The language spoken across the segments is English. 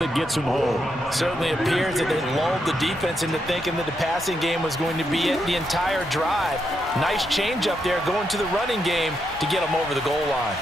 that gets him home. Certainly appears that they lulled the defense into thinking that the passing game was going to be it the entire drive. Nice change up there going to the running game to get them over the goal line.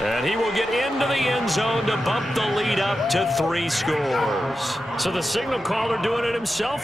And he will get into the end zone to bump the lead up to three scores. So the signal caller doing it himself.